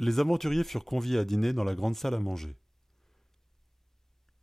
Les aventuriers furent conviés à dîner dans la grande salle à manger.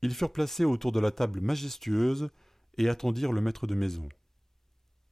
Ils furent placés autour de la table majestueuse et attendirent le maître de maison.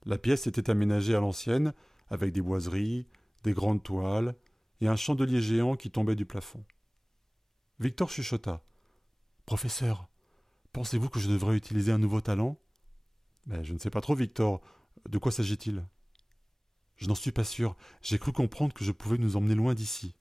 La pièce était aménagée à l'ancienne, avec des boiseries, des grandes toiles et un chandelier géant qui tombait du plafond. Victor chuchota. Professeur, pensez-vous que je devrais utiliser un nouveau talent? Ben, Je ne sais pas trop, Victor. De quoi s'agit-il? Je n'en suis pas sûr. J'ai cru comprendre que je pouvais nous emmener loin d'ici.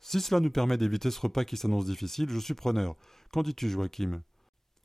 Si cela nous permet d'éviter ce repas qui s'annonce difficile, je suis preneur. Qu'en dis-tu, Joachim?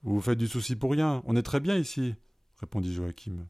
Vous vous faites du souci pour rien. On est très bien ici, répondit Joachim.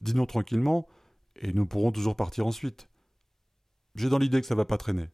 Dînons tranquillement, et nous pourrons toujours partir ensuite. J'ai dans l'idée que ça va pas traîner.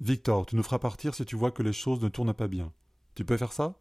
Victor, tu nous feras partir si tu vois que les choses ne tournent pas bien. Tu peux faire ça?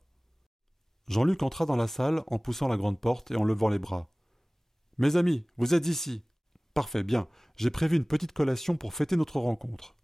Jean-Luc entra dans la salle en poussant la grande porte et en levant les bras. Mes amis, vous êtes ici. Parfait, bien. J'ai prévu une petite collation pour fêter notre rencontre.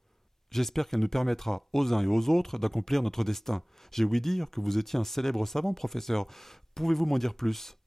J'espère qu'elle nous permettra aux uns et aux autres d'accomplir notre destin. J'ai ouï dire que vous étiez un célèbre savant, professeur. Pouvez-vous m'en dire plus?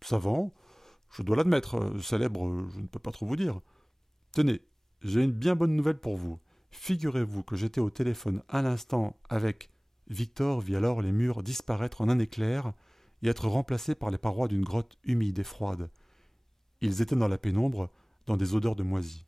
Savant? Je dois l'admettre. Célèbre, je ne peux pas trop vous dire. Tenez, j'ai une bien bonne nouvelle pour vous. Figurez-vous que j'étais au téléphone à l'instant avec. Victor vit alors les murs disparaître en un éclair et être remplacés par les parois d'une grotte humide et froide. Ils étaient dans la pénombre, dans des odeurs de moisie.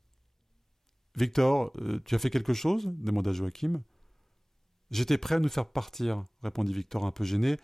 Victor, euh, tu as fait quelque chose? demanda Joachim. J'étais prêt à nous faire partir, répondit Victor un peu gêné,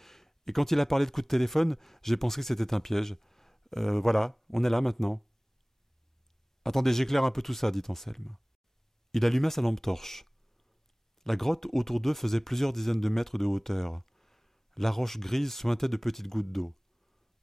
et quand il a parlé de coup de téléphone, j'ai pensé que c'était un piège. Euh, voilà, on est là maintenant. Attendez, j'éclaire un peu tout ça, dit Anselme. Il alluma sa lampe torche. La grotte autour d'eux faisait plusieurs dizaines de mètres de hauteur. La roche grise sointait de petites gouttes d'eau.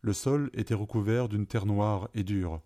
Le sol était recouvert d'une terre noire et dure.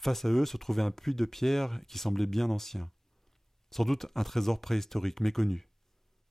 Face à eux se trouvait un puits de pierre qui semblait bien ancien. Sans doute un trésor préhistorique méconnu.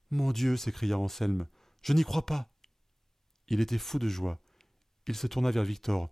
Mon Dieu s'écria Anselme, je n'y crois pas. Il était fou de joie. Il se tourna vers Victor.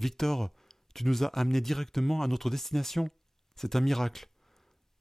Victor, tu nous as amenés directement à notre destination? C'est un miracle.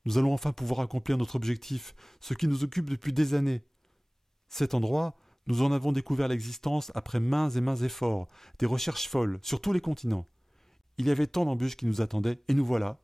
Nous allons enfin pouvoir accomplir notre objectif, ce qui nous occupe depuis des années. Cet endroit, nous en avons découvert l'existence après mains et mains efforts, des recherches folles, sur tous les continents. Il y avait tant d'embûches qui nous attendaient, et nous voilà,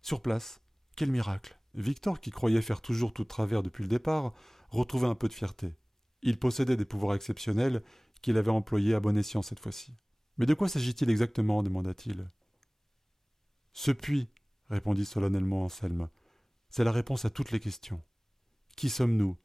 sur place. Quel miracle Victor, qui croyait faire toujours tout travers depuis le départ, retrouvait un peu de fierté. Il possédait des pouvoirs exceptionnels qu'il avait employés à bon escient cette fois-ci. Mais de quoi s'agit-il exactement? demanda-t-il. Ce puits, répondit solennellement Anselme, c'est la réponse à toutes les questions. Qui sommes-nous?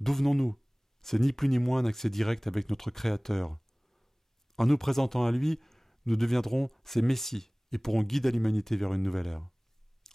D'où venons-nous? C'est ni plus ni moins un accès direct avec notre Créateur. En nous présentant à lui, nous deviendrons ses messies et pourrons guider l'humanité vers une nouvelle ère.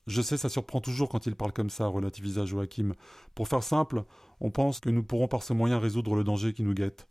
Je sais, ça surprend toujours quand il parle comme ça, relativisa Joachim. Pour faire simple, on pense que nous pourrons par ce moyen résoudre le danger qui nous guette.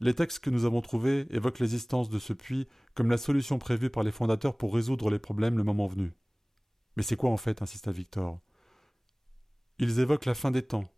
Les textes que nous avons trouvés évoquent l'existence de ce puits comme la solution prévue par les fondateurs pour résoudre les problèmes le moment venu. Mais c'est quoi en fait insista Victor? Ils évoquent la fin des temps.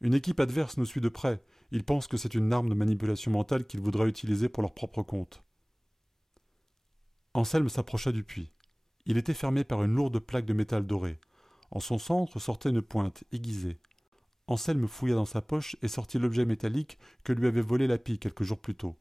Une équipe adverse nous suit de près. Ils pensent que c'est une arme de manipulation mentale qu'ils voudraient utiliser pour leur propre compte. Anselme s'approcha du puits. Il était fermé par une lourde plaque de métal doré. En son centre sortait une pointe aiguisée. Anselme fouilla dans sa poche et sortit l'objet métallique que lui avait volé la pie quelques jours plus tôt.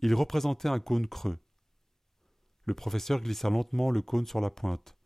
Il représentait un cône creux. Le professeur glissa lentement le cône sur la pointe.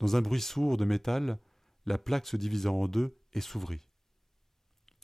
Dans un bruit sourd de métal, la plaque se divisa en deux et s'ouvrit.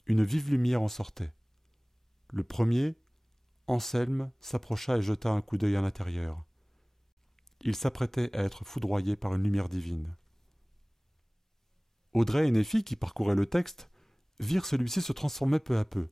Une vive lumière en sortait. Le premier, Anselme s'approcha et jeta un coup d'œil à l'intérieur. Il s'apprêtait à être foudroyé par une lumière divine. Audrey et Néphi, qui parcouraient le texte, virent celui-ci se transformer peu à peu.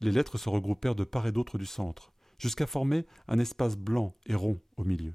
Les lettres se regroupèrent de part et d'autre du centre, jusqu'à former un espace blanc et rond au milieu.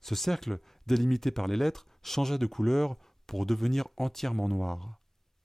Ce cercle, délimité par les lettres, changea de couleur pour devenir entièrement noir.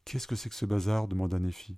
Qu'est-ce que c'est que ce bazar? demanda Néphi.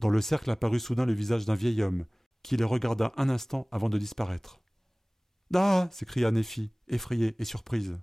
Dans le cercle apparut soudain le visage d'un vieil homme, qui les regarda un instant avant de disparaître. Ah s'écria Néphi, effrayée et surprise.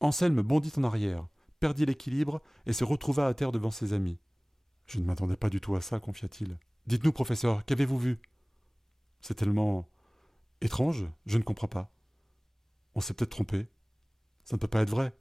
Anselme bondit en arrière, perdit l'équilibre et se retrouva à terre devant ses amis. Je ne m'attendais pas du tout à ça, confia-t-il. Dites-nous, professeur, qu'avez-vous vu? C'est tellement étrange, je ne comprends pas. On s'est peut-être trompé. Ça ne peut pas être vrai.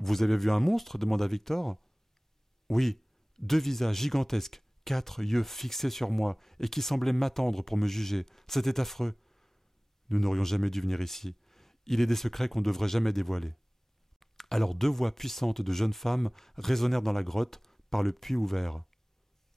Vous avez vu un monstre? demanda Victor. Oui, deux visages gigantesques, quatre yeux fixés sur moi et qui semblaient m'attendre pour me juger. C'était affreux. Nous n'aurions jamais dû venir ici. Il est des secrets qu'on ne devrait jamais dévoiler. Alors deux voix puissantes de jeunes femmes résonnèrent dans la grotte par le puits ouvert.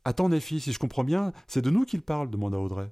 Attends, Nephi, si je comprends bien, c'est de nous qu'ils parlent, demanda Audrey.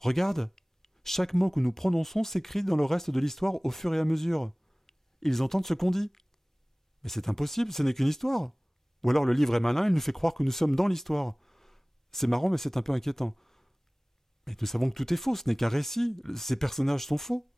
Regarde, chaque mot que nous prononçons s'écrit dans le reste de l'histoire au fur et à mesure. Ils entendent ce qu'on dit. Mais c'est impossible, ce n'est qu'une histoire. Ou alors le livre est malin, il nous fait croire que nous sommes dans l'histoire. C'est marrant, mais c'est un peu inquiétant. Mais nous savons que tout est faux, ce n'est qu'un récit, ces personnages sont faux.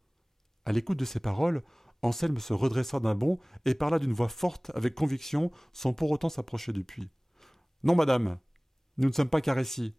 À l'écoute de ces paroles, Anselme se redressa d'un bond et parla d'une voix forte, avec conviction, sans pour autant s'approcher du puits. Non, madame, nous ne sommes pas qu'un récit.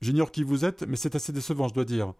J'ignore qui vous êtes, mais c'est assez décevant, je dois dire.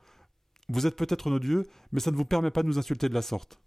Vous êtes peut-être nos dieux, mais ça ne vous permet pas de nous insulter de la sorte.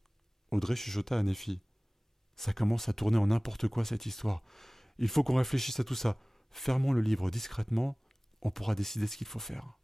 Audrey chuchota à Nephi. Ça commence à tourner en n'importe quoi cette histoire. Il faut qu'on réfléchisse à tout ça. Fermons le livre discrètement, on pourra décider ce qu'il faut faire.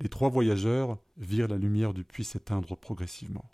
Les trois voyageurs virent la lumière du puits s'éteindre progressivement.